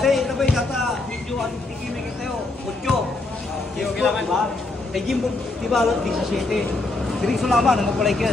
Dati, ito ba kata, video ang tikimin kita yun, kutyo. Hindi ko kailangan. Diba? Kay Jimbo, di ba, 17. Diretso laban, ang mapalay ka.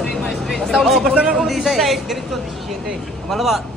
Basta ulit, oh, basta lang ulit, eh. diretso 17. Malawa.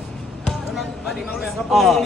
Oh,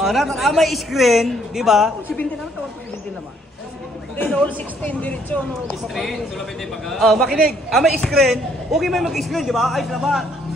oh, na, may screen, di ba? 17 naman, tawag ko 17 naman. Hindi, all 16 diretso, no? Screen, sulapit din pagka. Oh, ah, makinig. Ah, may screen. Okay, may mag-screen, di ba? Ayos na?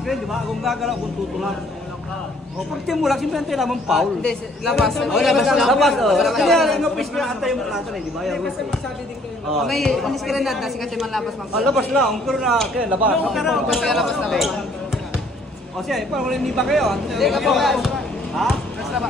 Screen, di ba? Kung gagalaw, kung tutulang. Pag team mo lang, siyempre naman foul. Hindi, labas. Oh, labas lang. Labas, oh. Kaya ano, pwes na antay yung plato eh, di ba? Yung Kasi roof. magsabi din kayo. Oh. May inis ka rin na, kasi kasi man labas man. Oh, labas lang. Pero na, kaya labas. Pero kaya labas na ba? O siya, parang wala hindi ba kayo? Hindi ka po. Ha? Basta ba?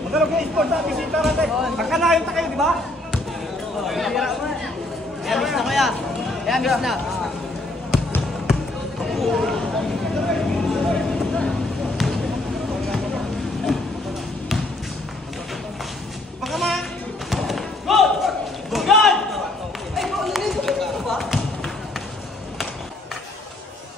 Magkano kayo sport na bisita natin? Pagkanayon ta kayo, di ba? Kaya miss na kuya. Kaya miss na.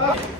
아.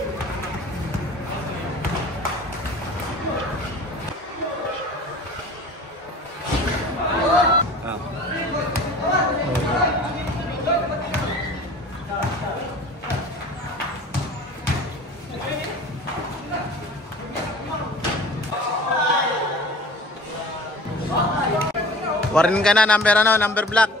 Warin ka na, number ano, number black.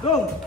动。